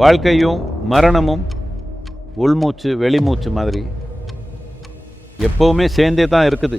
வாழ்க்கையும் மரணமும் உள்மூச்சு வெளிமூச்சு மாதிரி எப்போவுமே சேர்ந்தே தான் இருக்குது.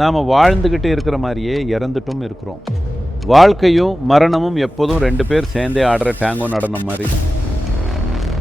நாம் வாழ்ந்துக்கிட்டு இருக்கிற மாதிரியே இறந்துட்டும் இருக்கிறோம். வாழ்க்கையும் மரணமும் எப்போதும் ரெண்டு பேர் சேர்ந்தே ஆடுற டேங்கோ நடனம் மாதிரி.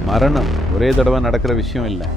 மரணம் ஒரே தடவை நடக்கிற விஷயம் இல்லை.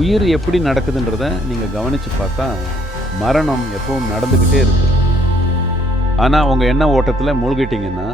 உயிர் எப்படி நடக்குதுன்றத நீங்கள் கவனித்து பார்த்தா மரணம் எப்பவும் நடந்துக்கிட்டே இருக்கு. ஆனால் உங்கள் எண்ண ஓட்டத்தில் மூழ்கிட்டீங்கன்னா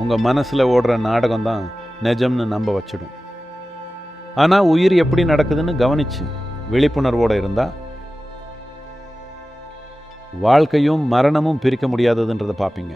உங்கள் மனசில் ஓடுற நாடகம் தான் நிஜம்னு நம்ப வச்சிடும். ஆனால் உயிர் எப்படி நடக்குதுன்னு கவனிச்சு விழிப்புணர்வோடு இருந்தால் வாழ்க்கையும் மரணமும் பிரிக்க முடியாததுன்றதை பார்ப்பீங்க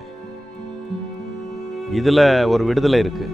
இதில் ஒரு விடுதலை இருக்கு.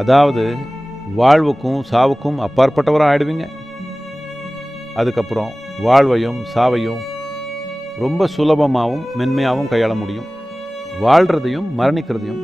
அதாவது வாழ்வுக்கும் சாவுக்கும் அப்பாற்பட்டவராக ஆயிடுவீங்க. அதுக்கப்புறம் வாழ்வையும் சாவையும் ரொம்ப சுலபமாகவும் மென்மையாகவும் கையாள முடியும். வாழ்கிறதையும் மரணிக்கிறதையும்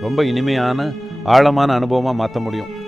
ரொம்ப இனிமையான ஆழமான அனுபவமாக மாற்ற முடியும்.